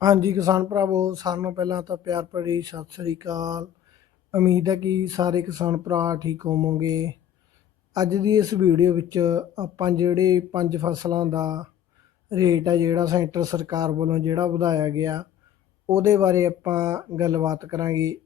ਹਾਂਜੀ, ਕਿਸਾਨ ਭਰਾਵੋ, ਸਾਰਿਆਂ ਨੂੰ ਪਹਿਲਾਂ ਤਾਂ ਪਿਆਰ ਭਰੀ ਸਤਿ ਸ੍ਰੀ ਅਕਾਲ। ਉਮੀਦ ਹੈ ਕਿ ਸਾਰੇ ਕਿਸਾਨ ਭਰਾ ਠੀਕ ਹੋਵੋਗੇ। ਅੱਜ ਦੀ ਇਸ ਵੀਡੀਓ ਵਿੱਚ ਆਪਾਂ ਜਿਹੜੇ ਪੰਜ ਫਸਲਾਂ ਦਾ ਰੇਟ ਹੈ, ਜਿਹੜਾ ਸੈਂਟਰ ਸਰਕਾਰ ਵੱਲੋਂ ਜਿਹੜਾ ਵਧਾਇਆ ਗਿਆ, ਉਹਦੇ ਬਾਰੇ ਆਪਾਂ ਗੱਲਬਾਤ ਕਰਾਂਗੇ।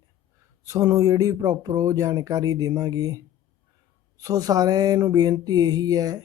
ਤੁਹਾਨੂੰ ਜਿਹੜੀ ਪ੍ਰੋਪਰ ਉਹ ਜਾਣਕਾਰੀ ਦੇਵਾਂਗੇ। ਸੋ ਸਾਰਿਆਂ ਨੂੰ ਬੇਨਤੀ ਇਹੀ ਹੈ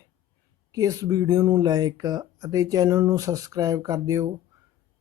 ਕਿ ਇਸ ਵੀਡੀਓ ਨੂੰ ਲਾਈਕ ਅਤੇ ਚੈਨਲ ਨੂੰ ਸਬਸਕ੍ਰਾਈਬ ਕਰ ਦਿਓ।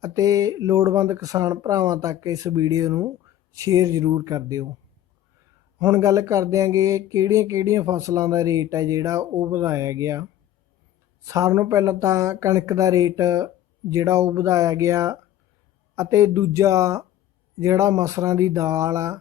ਅਤੇ ਲੋੜਵੰਦ ਕਿਸਾਨ ਭਰਾਵਾਂ ਤੱਕ ਇਸ ਵੀਡੀਓ ਨੂੰ ਸ਼ੇਅਰ ਜ਼ਰੂਰ ਕਰ ਦਿਓ। ਹੁਣ ਗੱਲ ਕਰਦੇ ਆਂਗੇ ਕਿਹੜੀਆਂ-ਕਿਹੜੀਆਂ ਫਸਲਾਂ ਦਾ ਰੇਟ ਹੈ ਜਿਹੜਾ ਉਹ ਵਧਾਇਆ ਗਿਆ। ਸਾਰਿਆਂ ਨੂੰ ਪਹਿਲਾਂ ਤਾਂ ਕਣਕ ਦਾ ਰੇਟ ਜਿਹੜਾ ਉਹ ਵਧਾਇਆ ਗਿਆ ਅਤੇ ਦੂਜਾ ਜਿਹੜਾ ਮਸਰਾਂ ਦੀ ਦਾਲ ਆ,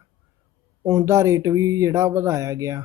ਉਹਦਾ ਰੇਟ ਵੀ ਜਿਹੜਾ ਵਧਾਇਆ ਗਿਆ।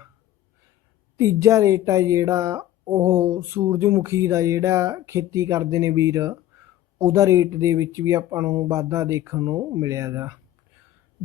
ਤੀਜਾ ਰੇਟ ਹੈ ਜਿਹੜਾ ਉਹ ਸੂਰਜਮੁਖੀ ਦਾ ਜਿਹੜਾ ਖੇਤੀ ਕਰਦੇ ਨੇ ਵੀਰ। ਉਹਦਾ ਰੇਟ ਦੇ ਵਿੱਚ ਵੀ ਆਪਾਂ ਨੂੰ ਵਾਧਾ ਦੇਖਣ ਨੂੰ ਮਿਲਿਆਗਾ।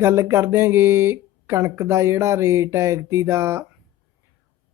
ਗੱਲ ਕਰਦੇ ਆਂਗੇ ਕਣਕ ਦਾ ਜਿਹੜਾ ਰੇਟ ਹੈ ਐਗਤੀ ਦਾ,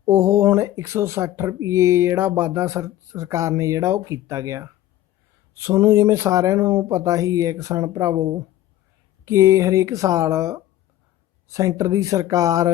ਉਹ ਹੁਣ 160 ਰੁਪਏ ਜਿਹੜਾ ਵਾਧਾ ਸਰ- ਸਰਕਾਰ ਨੇ ਜਿਹੜਾ ਉਹ ਕੀਤਾ ਗਿਆ। ਸੋਨੂੰ ਜਿਵੇਂ ਸਾਰਿਆਂ ਨੂੰ ਪਤਾ ਹੀ ਹੈ ਕਿਸਾਨ ਭਰਾਵੋ ਕਿ ਹਰੇਕ ਸਾਲ ਸੈਂਟਰ ਦੀ ਸਰਕਾਰ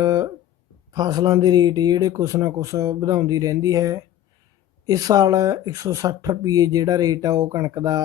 ਫਸਲਾਂ ਦੇ ਰੇਟ ਜਿਹੜੇ ਕੁਛ ਨਾ ਕੁਛ ਵਧਾਉਂਦੀ ਰਹਿੰਦੀ ਹੈ। ਇਸ ਸਾਲ 160 ਰੁਪਏ ਜਿਹੜਾ ਰੇਟ ਆ ਉਹ ਕਣਕ ਦਾ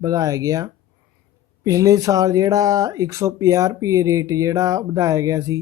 ਵਧਾਇਆ ਗਿਆ। ਪਿਛਲੇ ਸਾਲ ਜਿਹੜਾ 150 ਰੁਪਏ ਰੇਟ ਜਿਹੜਾ ਵਧਾਇਆ ਗਿਆ ਸੀ,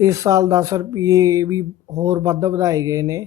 ਇਸ ਸਾਲ 10 ਰੁਪਏ ਵੀ ਹੋਰ ਵੱਧ ਵਧਾਏ ਗਏ ਨੇ।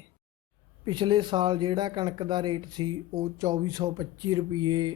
ਪਿਛਲੇ ਸਾਲ ਜਿਹੜਾ ਕਣਕ ਦਾ ਰੇਟ ਸੀ, ਉਹ 2425 ਰੁਪਏ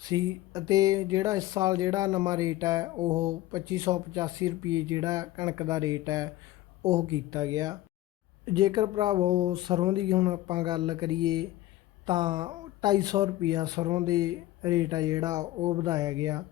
ਸੀ ਅਤੇ ਜਿਹੜਾ ਇਸ ਸਾਲ ਜਿਹੜਾ ਨਵਾਂ ਰੇਟ ਹੈ ਉਹ 2585 ਰੁਪਏ ਜਿਹੜਾ ਕਣਕ ਦਾ ਰੇਟ ਹੈ ਉਹ ਕੀਤਾ ਗਿਆ। ਜੇਕਰ ਭਰਾਵੋ ਸਰੋਂ ਦੀ ਹੁਣ ਆਪਾਂ ਗੱਲ ਕਰੀਏ ਤਾਂ 250 ਰੁਪਿਆ ਸਰੋਂ ਦੇ ਰੇਟ ਆ ਜਿਹੜਾ ਉਹ ਵਧਾਇਆ ਗਿਆ।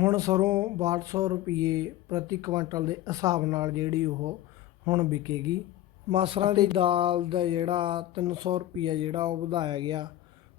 ਹੁਣ ਸਰੋਂ 6200 ਰੁਪਏ ਪ੍ਰਤੀ ਕੁਇੰਟਲ ਦੇ ਹਿਸਾਬ ਨਾਲ ਜਿਹੜੀ ਉਹ ਹੁਣ ਵਿਕੇਗੀ। ਮਸਰਾਂ ਦੀ ਦਾਲ ਦਾ ਜਿਹੜਾ 300 ਰੁਪਿਆ ਜਿਹੜਾ ਉਹ ਵਧਾਇਆ ਗਿਆ।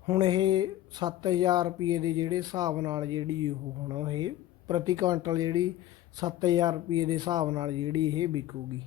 ਹੁਣ ਇਹ 7000 ਰੁਪਏ ਦੇ ਜਿਹੜੇ ਹਿਸਾਬ ਨਾਲ ਜਿਹੜੀ ਉਹ ਹੁਣ ਇਹ ਪ੍ਰਤੀ ਕੁਇੰਟਲ ਜਿਹੜੀ 7000 ਰੁਪਏ ਦੇ ਹਿਸਾਬ ਨਾਲ ਜਿਹੜੀ ਇਹ ਵਿਕੂਗੀ।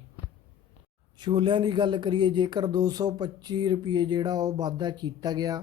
ਛੋਲਿਆਂ ਦੀ ਗੱਲ ਕਰੀਏ, ਜੇਕਰ 225 ਰੁਪਏ ਜਿਹੜਾ ਉਹ ਵਾਧਾ ਕੀਤਾ ਗਿਆ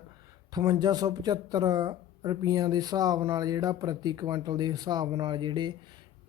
5875 ਰੁਪਈਆਂ ਦੇ ਹਿਸਾਬ ਨਾਲ ਜਿਹੜਾ ਪ੍ਰਤੀ ਕੁਇੰਟਲ ਦੇ ਹਿਸਾਬ ਨਾਲ ਜਿਹੜੇ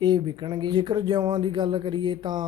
ਇਹ ਵਿਕਣਗੇ। ਜੇਕਰ ਜਵਾਂ ਦੀ ਗੱਲ ਕਰੀਏ ਤਾਂ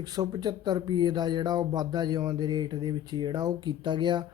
175 ਰੁਪਏ ਦਾ ਜਿਹੜਾ ਉਹ ਵਾਧਾ ਜਵਾਂ ਦੇ ਰੇਟ ਦੇ ਵਿੱਚ ਜਿਹੜਾ ਉਹ ਕੀਤਾ ਗਿਆ।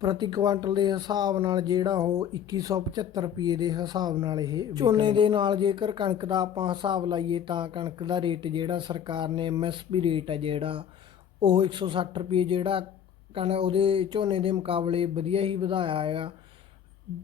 ਪ੍ਰਤੀ ਕੁਇੰਟਲ ਦੇ ਹਿਸਾਬ ਨਾਲ ਜਿਹੜਾ ਉਹ 2175 ਰੁਪਏ ਦੇ ਹਿਸਾਬ ਨਾਲ ਇਹ ਝੋਨੇ ਦੇ ਨਾਲ ਜੇਕਰ ਕਣਕ ਦਾ ਆਪਾਂ ਹਿਸਾਬ ਲਾਈਏ ਤਾਂ ਕਣਕ ਦਾ ਰੇਟ ਜਿਹੜਾ ਸਰਕਾਰ ਨੇ ਐਮਐਸਪੀ ਰੇਟ ਹੈ ਜਿਹੜਾ ਉਹ 160 ਰੁਪਏ ਜਿਹੜਾ ਕਣ ਉਹਦੇ ਝੋਨੇ ਦੇ ਮੁਕਾਬਲੇ ਵਧੀਆ ਹੀ ਵਧਾਇਆ ਹੈਗਾ।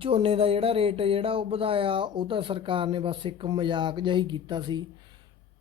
ਝੋਨੇ ਦਾ ਜਿਹੜਾ ਰੇਟ ਜਿਹੜਾ ਉਹ ਵਧਾਇਆ, ਉਹ ਤਾਂ ਸਰਕਾਰ ਨੇ ਬਸ ਇੱਕ ਮਜ਼ਾਕ ਜਿਹਾ ਹੀ ਕੀਤਾ ਸੀ।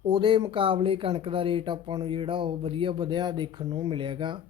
ਉਹਦੇ ਮੁਕਾਬਲੇ ਕਣਕ ਦਾ ਰੇਟ ਆਪਾਂ ਨੂੰ ਜਿਹੜਾ ਉਹ ਵਧੀਆ ਵਧਿਆ ਦੇਖਣ ਨੂੰ ਮਿਲੇਗਾ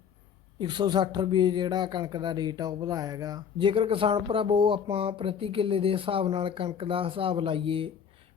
160 ਰੁਪਏ ਜਿਹੜਾ ਕਣਕ ਦਾ ਰੇਟ ਆ, ਉਹ ਵਧਾਇਆਗਾ ਜੇਕਰ ਕਿਸਾਨ ਭਰਾਵੋ ਆਪਾਂ ਪ੍ਰਤੀ ਕਿੱਲੇ ਦੇ ਹਿਸਾਬ ਨਾਲ ਕਣਕ ਦਾ ਹਿਸਾਬ ਲਾਈਏ,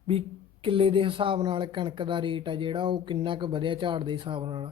ਵੀ ਕਿੱਲੇ ਦੇ ਹਿਸਾਬ ਨਾਲ ਕਣਕ ਦਾ ਰੇਟ ਆ ਜਿਹੜਾ, ਉਹ ਕਿੰਨਾ ਕੁ ਵਧਿਆ ਝਾੜ ਦੇ ਹਿਸਾਬ ਨਾਲ।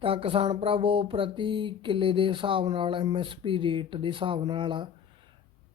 ਤਾਂ ਕਿਸਾਨ ਭਰਾਵੋ, ਪ੍ਰਤੀ ਕਿੱਲੇ ਦੇ ਹਿਸਾਬ ਨਾਲ ਐਮਐਸਪੀ ਰੇਟ ਦੇ ਹਿਸਾਬ ਨਾਲ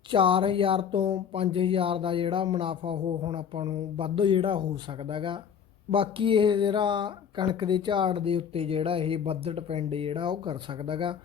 4000 ਤੋਂ 5000 ਦਾ ਜਿਹੜਾ ਮੁਨਾਫਾ ਉਹ ਹੁਣ ਆਪਾਂ ਨੂੰ ਵੱਧ ਜਿਹੜਾ ਹੋ ਸਕਦਾਗਾ। ਬਾਕੀ ਇਹ ਜਿਹੜਾ ਕਣਕ ਦੇ ਝਾੜ ਦੇ ਉੱਤੇ ਜਿਹੜਾ ਇਹ ਵੱਧ ਡਿਪੈਂਡ ਜਿਹੜਾ ਉਹ ਕਰ ਸਕਦਾਗਾ।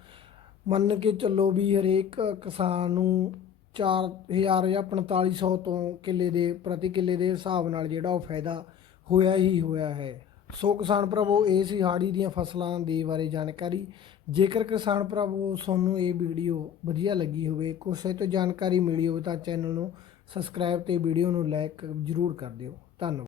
ਮੰਨ ਕੇ ਚੱਲੋ ਵੀ ਹਰੇਕ ਕਿਸਾਨ ਨੂੰ 4000 ਜਾਂ 4500 ਤੋਂ ਕਿੱਲੇ ਦੇ, ਪ੍ਰਤੀ ਕਿੱਲੇ ਦੇ ਹਿਸਾਬ ਨਾਲ ਜਿਹੜਾ ਉਹ ਫਾਇਦਾ ਹੋਇਆ ਹੀ ਹੋਇਆ ਹੈ। ਸੋ ਕਿਸਾਨ ਭਰਾਵੋ ਇਹ ਸੀ ਹਾੜੀ ਦੀਆਂ ਫਸਲਾਂ ਦੇ ਬਾਰੇ ਜਾਣਕਾਰੀ। ਜੇਕਰ ਕਿਸਾਨ ਭਰਾਵੋ ਤੁਹਾਨੂੰ ਇਹ ਵੀਡੀਓ ਵਧੀਆ ਲੱਗੀ ਹੋਵੇ ਕਿਸੇ ਤੋਂ ਜਾਣਕਾਰੀ ਮਿਲੀ ਹੋਵੇ ਤਾਂ ਚੈਨਲ ਨੂੰ ਸਬਸਕ੍ਰਾਈਬ ਤੇ ਵੀਡੀਓ ਨੂੰ ਲਾਈਕ ਜ਼ਰੂਰ ਕਰ ਦਿਓ। ਧੰਨਵਾਦ।